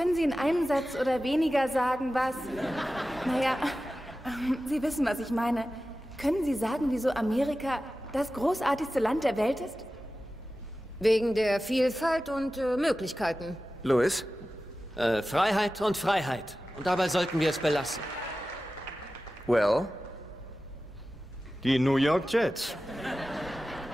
können Sie in einem Satz oder weniger sagen, was... Naja, Sie wissen, was ich meine. Können Sie sagen, wieso Amerika das großartigste Land der Welt ist? Wegen der Vielfalt und äh, Möglichkeiten. Louis? Äh, Freiheit und Freiheit. Und dabei sollten wir es belassen. Well? Die New York Jets.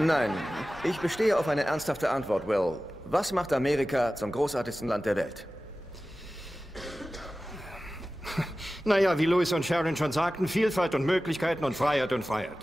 Nein, ich bestehe auf eine ernsthafte Antwort, Will. Was macht Amerika zum großartigsten Land der Welt? Naja, wie Louis und Sharon schon sagten, Vielfalt und Möglichkeiten und Freiheit und Freiheit.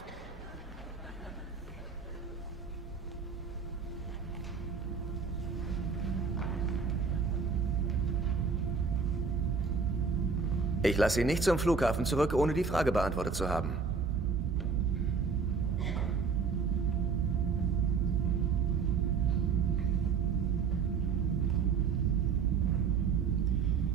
Ich lasse Sie nicht zum Flughafen zurück, ohne die Frage beantwortet zu haben.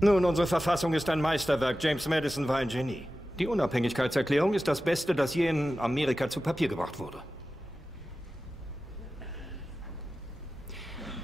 Nun, unsere Verfassung ist ein Meisterwerk. James Madison war ein Genie. Die Unabhängigkeitserklärung ist das Beste, das je in Amerika zu Papier gebracht wurde.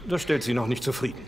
Das stellt Sie noch nicht zufrieden.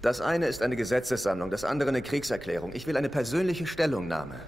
Das eine ist eine Gesetzessammlung, das andere eine Kriegserklärung. Ich will eine persönliche Stellungnahme.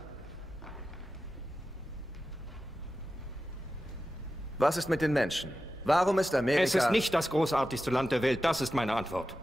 Was ist mit den Menschen? Warum ist Amerika... Es ist nicht das großartigste Land der Welt, das ist meine Antwort.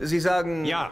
Sie sagen... Ja.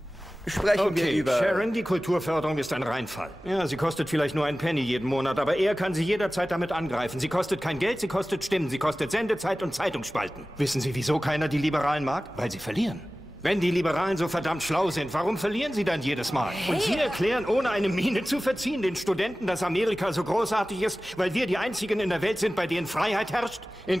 Sprechen okay, wir über... Sharon, die Kulturförderung ist ein Reinfall. Ja, sie kostet vielleicht nur einen Penny jeden Monat, aber er kann sie jederzeit damit angreifen. Sie kostet kein Geld, sie kostet Stimmen, sie kostet Sendezeit und Zeitungsspalten. Wissen Sie, wieso keiner die Liberalen mag? Weil sie verlieren. Wenn die Liberalen so verdammt schlau sind, warum verlieren sie dann jedes Mal? Und Sie erklären, ohne eine Miene zu verziehen, den Studenten, dass Amerika so großartig ist, weil wir die Einzigen in der Welt sind, bei denen Freiheit herrscht? In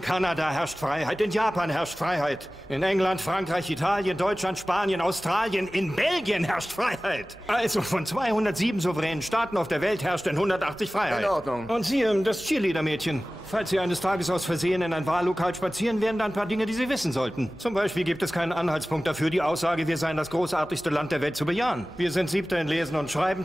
Kanada herrscht Freiheit, in Japan herrscht Freiheit, in England, Frankreich, Italien, Deutschland, Spanien, Australien, in Belgien herrscht Freiheit. Also von 207 souveränen Staaten auf der Welt herrscht in 180 Freiheit. In Ordnung. Und Sie, ähm, das Cheerleader-Mädchen. Falls Sie eines Tages aus Versehen in ein Wahllokal spazieren, wären da ein paar Dinge, die Sie wissen sollten. Zum Beispiel gibt es keinen Anhaltspunkt dafür, die Aussage, wir seien das großartigste Land der Welt zu bejahen. Wir sind Siebter in Lesen und Schreiben,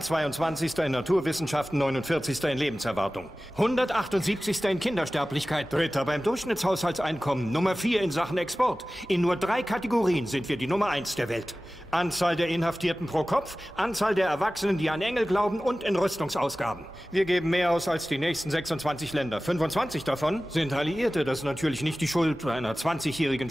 22. in Naturwissenschaften, 49. in Lebenserwartung, 178. in Kindersterblichkeit, Dritter beim Durchschnittshaushaltseinkommen, Nummer 4 in Sachen Export. In nur drei Kategorien sind wir die Nummer 1 der Welt. Anzahl der Inhaftierten pro Kopf, Anzahl der Erwachsenen, die an Engel glauben und in Rüstungsausgaben. Wir geben mehr aus als die nächsten 26 Länder. 25 davon sind Alliierte. Das ist natürlich nicht die Schuld einer 20-jährigen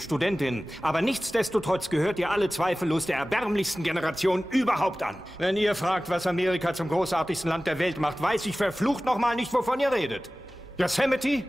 Studentin. Aber nichtsdestotrotz gehört ihr alle zweifellos der erbärmlichsten Generation überhaupt an. Wenn ihr fragt, was Amerika zum großartigsten Land der Welt macht, weiß ich verflucht nochmal nicht, wovon ihr redet. Yosemite?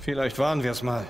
Vielleicht waren wir es mal.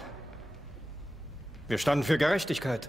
Wir standen für Gerechtigkeit.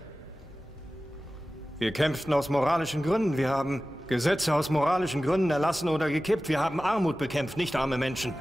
Wir kämpften aus moralischen Gründen. Wir haben Gesetze aus moralischen Gründen erlassen oder gekippt. Wir haben Armut bekämpft, nicht arme Menschen.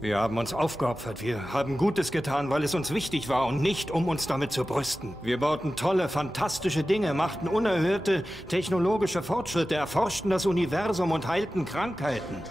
Wir haben uns aufgeopfert. Wir haben Gutes getan, weil es uns wichtig war und nicht, um uns damit zu brüsten. Wir bauten tolle, fantastische Dinge, machten unerhörte technologische Fortschritte, erforschten das Universum und heilten Krankheiten.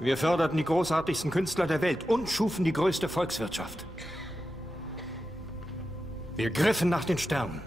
Wir förderten die großartigsten Künstler der Welt und schufen die größte Volkswirtschaft. Wir griffen nach den Sternen,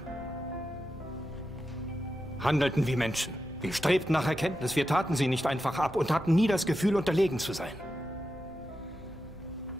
handelten wie Menschen. Wir strebten nach Erkenntnis, wir taten sie nicht einfach ab und hatten nie das Gefühl, unterlegen zu sein.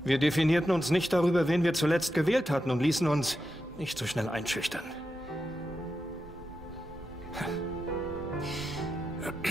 Wir definierten uns nicht darüber, wen wir zuletzt gewählt hatten und ließen uns nicht so schnell einschüchtern.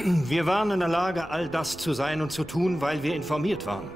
Wir waren in der Lage, all das zu sein und zu tun, weil wir informiert waren.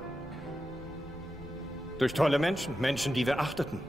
Durch tolle Menschen, Menschen, die wir achteten.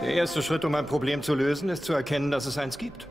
Der erste Schritt, um ein Problem zu lösen, ist zu erkennen, dass es eins gibt.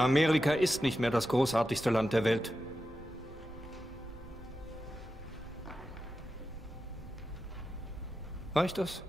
Amerika ist nicht mehr das großartigste Land der Welt. Reicht das?